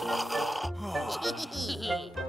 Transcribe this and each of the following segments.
Hee hee hee.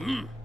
Mm.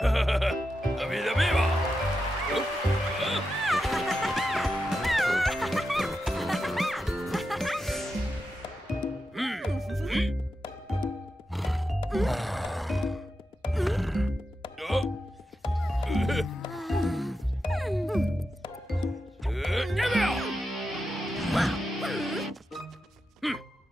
La vida viva.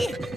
me?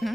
Hmm?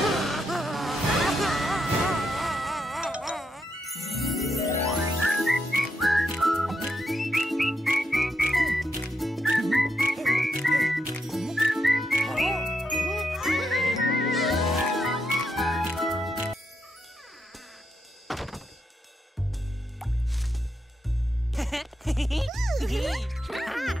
Ah!